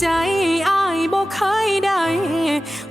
ใจอายบ่เคยได้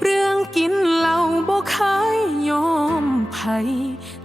เรื่องกินเหล้าบ่เคยยอมไผ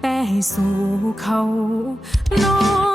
แต่ให้สู่เขานอง